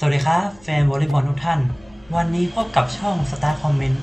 สวัสดีครับ แฟนวอลเลย์บอลทุกท่าน วันนี้พบกับช่อง Star Comment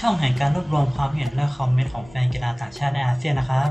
ช่องแห่งการรวบรวมความเห็นและคอมเมนต์ของแฟนกีฬาต่างชาติในอาเซียนนะครับ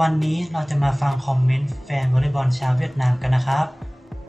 วันนี้เราจะมาฟังคอมเมนต์แฟนวอลเลย์บอลชาวเวียดนามกันนะครับ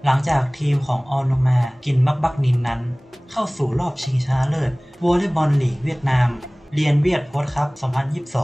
หลังจากทีมของออนุมากินบักบักนินนั้น เข้าสู่รอบชิงชนะเลิศวอลเลย์บอลลีกเวียดนาม เรียนเวียดโพสครับ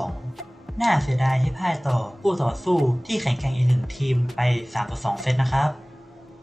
2022 น่าเสียดายที่พ่ายต่อผู้ต่อสู้ที่แข่งแกร่งอีกหนึ่งทีมไป3-2เซตนะครับ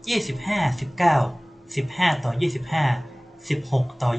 25 19 15ต่อ25 16ต่อ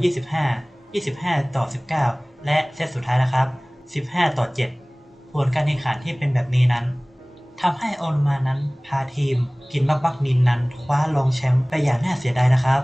25 25ต่อ19และเซตสุดท้ายนะครับ15ต่อ7ผลการแข่งขันที่เป็นแบบนี้นั้นทำให้โอนมานั้นพาทีมกินบักบักนินนั้นคว้ารองแชมป์ไปอย่างน่าเสียดายนะครับ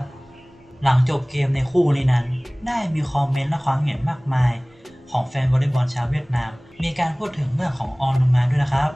หลังจบเกมในคู่นี้นั้น ได้มีคอมเมนต์และความเห็นมากมาย ของแฟนวอลเลย์บอลชาวเวียดนาม มีการพูดถึงเรื่องของออนลงมาด้วยนะครับ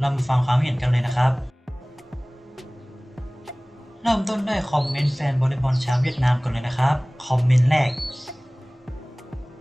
เรามาฟังความเห็นกันเลยนะครับ เริ่มต้นด้วยคอมเมนต์แฟนวอลเลย์บอลชาวเวียดนามก่อนเลยนะครับ คอมเมนต์แรก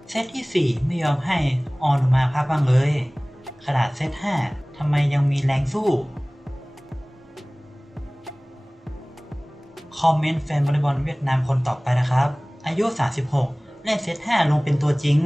เซตที่ 4 ไม่ยอมให้ออนมาพักบ้างเลย ขนาดเซต5ทำไมยังมีแรงสู้ คอมเมนต์แฟนวอลเลย์บอลเวียดนามคนต่อไปนะครับ อายุ 36 เล่นเซต5ลงเป็นตัวจริง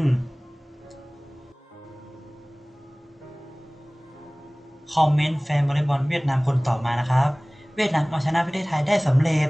คอมเมนต์แฟนวอลเลย์บอลเวียดนามคนต่อมานะครับ เวียดนามเอาชนะประเทศไทยได้สำเร็จ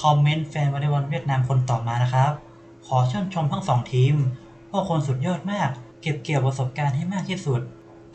คอมเมนต์แฟนวอลเลย์บอลเวียดนามคนต่อมานะครับ ขอชื่นชมทั้งสองทีมพวกคนสุดยอดมาก เก็บเกี่ยวประสบการณ์ให้มากที่สุด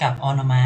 กับออนมา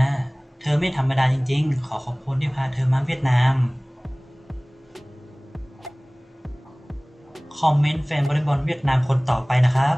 เธอไม่ธรรมดาจริงๆ ขอขอบคุณที่พาเธอมาเวียดนาม คอมเมนต์แฟนวอลเลย์บอลเวียดนามคนต่อไปนะครับ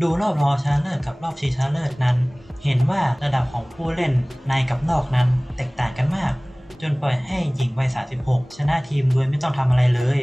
ดูรอบรองชนะเลิศกับรอบชิงชนะเลิศนั้น เห็นว่าระดับของผู้เล่นในกับนอกนั้นแตกต่างกันมาก จนปล่อยให้หญิงวัย 36 ชนะทีมโดยไม่ต้องทำอะไรเลย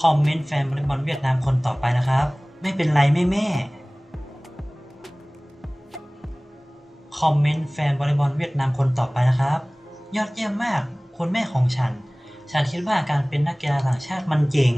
คอมเมนต์แฟนวอลบอลเวียดนามคนต่อไปนะครับ ไม่เป็นไรแม่แม่คอมเมนต์แฟนวอลบอลเวียดนามคนต่อไปนะครับ ยอดเยี่ยมมากคุณแม่ของฉัน ฉันคิดว่าการเป็นนักกีฬาต่างชาติมันเจ๋ง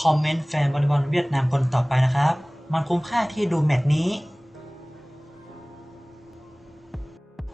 คอมเมนต์แฟนวอลบอลเวียดนามคนต่อไปนะครับ มันคุ้มค่าที่ดูแมตช์นี้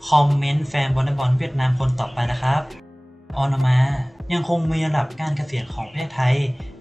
คอมเมนต์แฟนวอลบอลเวียดนามคนต่อไปนะครับออนมา ยังคงมีระดับการเกษียณของประเทศไทย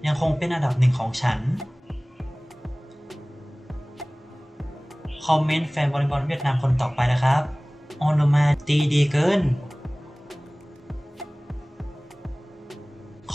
ยังคงเป็นอันดับหนึ่งของฉันคอมเมนต์แฟนวอลบอลเวียดนามคนต่อไปนะครับออนมาตีดีเกิน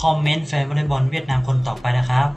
คอมเมนต์แฟนวอลเลย์บอลเวียดนามคนต่อไปนะครับ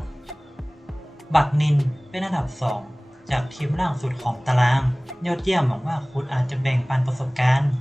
บักนินเป็นอันดับ 2 จากทีมล่างสุดของตาราง ยอดเยี่ยมหวังว่าคุณอาจจะแบ่งปันประสบการณ์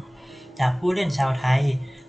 จากผู้เล่นชาวไทย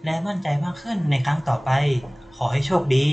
และมั่นใจมากขึ้นในครั้งต่อไป ขอให้โชคดี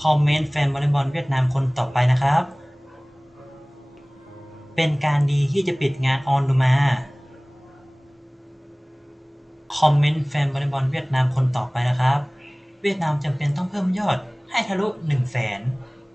คอมเมนต์แฟนวอลเลย์บอลเวียดนามคนต่อไปนะครับ เป็นการดีที่จะปิดงานออนดูมา คอมเมนต์แฟนวอลเลย์บอลเวียดนามคนต่อไปนะครับ เวียดนามจำเป็นต้องเพิ่มยอดให้ทะลุ1 0 0 0 0แสน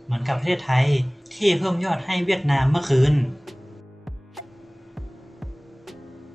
เหมือนกับประเทศไทยที่เพิ่มยอดให้เวียดนามเมื่อคืน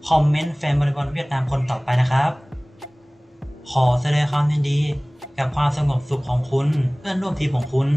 คอมเมนต์แฟนวอลลย์บอลเวียดนามคนต่อไปนะครับ ขอแสดงความยินดี กับความสงบสุขของคุณเพื่อนร่วมทีมของคุณ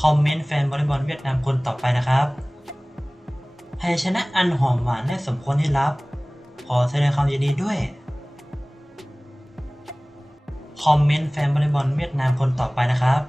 คอมเมนต์แฟนวอลลย์บอลเวียดนามคนต่อไปนะครับ ชัยชนะอันหอมหวานและสมควรได้รับ ขอแสดงความยินดีด้วย คอมเมนต์แฟนวอลบอลเวียดนามคนต่อไปนะครับ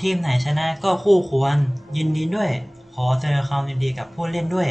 ทีมไหนชนะก็คู่ควร ยินดีด้วย ขอแสดงความยินดีกับผู้เล่นด้วย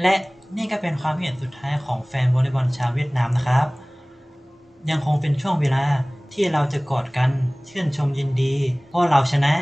และนี่ก็เป็นความเห็นสุดท้ายของแฟนวอลเลย์บอลชาวเวียดนามนะครับ ยังคงเป็นช่วงเวลาที่เราจะกอดกันชื่นชมยินดีเพราะเราชนะ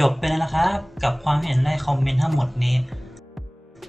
จบไปแล้วนะครับ กับความเห็นและคอมเมนต์ทั้งหมดนี้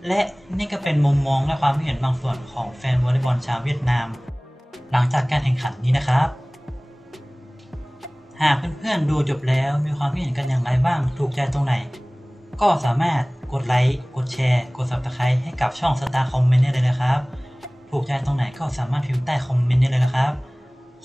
และนี่ก็เป็นมุมมองและความเห็นบางส่วนของแฟนวอลเลย์บอลชาวเวียดนาม หลังจากการแข่งขันนี้นะครับ หากเพื่อนๆดูจบแล้วมีความคิดเห็นกันอย่างไรบ้างถูกใจตรงไหน ก็สามารถกดไลค์กดแชร์กด subscribe ให้กับช่อง Star Comment ได้เลยนะครับ ถูกใจตรงไหนก็สามารถพิมพ์ใต้คอมเมนต์ได้เลยนะครับ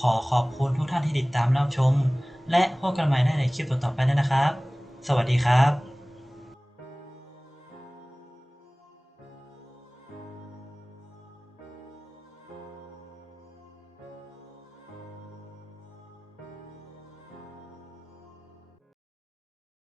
ขอขอบคุณทุกท่านที่ติดตามรับชม และพบกันใหม่ได้ในคลิปต่อๆไปนะครับ สวัสดีครับ